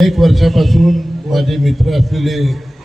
अनेक वर्षापासून माझे मित्र असलेले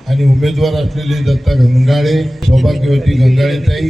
आणि उमेदवार असलेले दत्ता गंगाळे सौभाग्यवती गंगाळेताई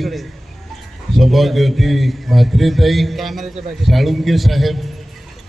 सौभाग्यवती म्हात्रेताई साळुंगे साहेब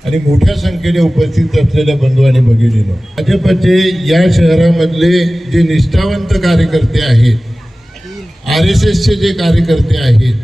आणि मोठ्या संख्येने उपस्थित असलेल्या बंधू आणि भगिनीनो भाजपचे या शहरामधले जे निष्ठावंत कार्यकर्ते आहेत आर एस एसचे जे कार्यकर्ते आहेत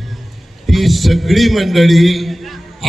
ती सगळी मंडळी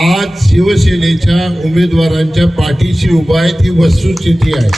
आज शिवसेनेच्या उमेदवारांच्या पाठीशी उभा आहे ती वस्तुस्थिती आहे.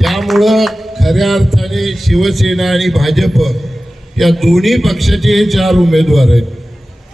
त्यामुळं खऱ्या अर्थाने शिवसेना आणि भाजप या दोन्ही पक्षाचे हे चार उमेदवार आहेत.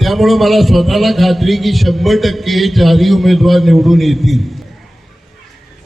त्यामुळं मला स्वतःला खात्री की शंभर टक्के हे चारही उमेदवार निवडून येतील.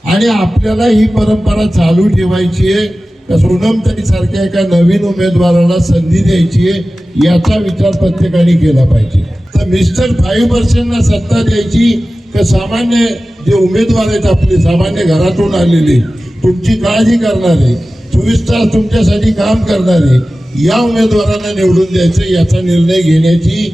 आणि आपल्याला ही परंपरा चालू ठेवायची आहे. का सोनमताई सारख्या एका नवीन उमेदवाराला संधी द्यायची आहे याचा विचार प्रत्येकाने केला पाहिजे. तर मिस्टर फाईव्ह पर्सेंटना सत्ता द्यायची का सामान्य जे उमेदवार आहेत आपले सामान्य घरातून आलेले तुमची काळजी करणारे चोवीस तास तुमच्यासाठी काम करणारे या उमेदवारांना निवडून द्यायचं याचा निर्णय घेण्याची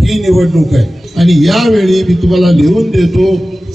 ही निवडणूक आहे. आणि यावेळी मी तुम्हाला लिहून देतो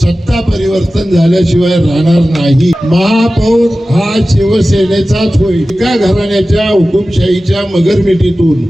सत्ता परिवर्तन झाल्याशिवाय राहणार नाही. महापौर हा शिवसेनेचाच होय एका घराण्याच्या हुकुमशाहीच्या मगरमिटीतून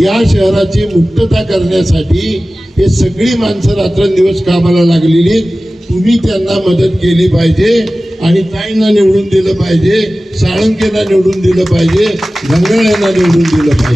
या शहराची मुक्तता करण्यासाठी हे सगळी माणसं रात्रंदिवस कामाला लागलेली तुम्ही त्यांना मदत केली पाहिजे आणि ताईंना निवडून दिलं पाहिजे साळंकेला निवडून दिलं पाहिजे गंगाळ्यांना निवडून दिलं पाहिजे.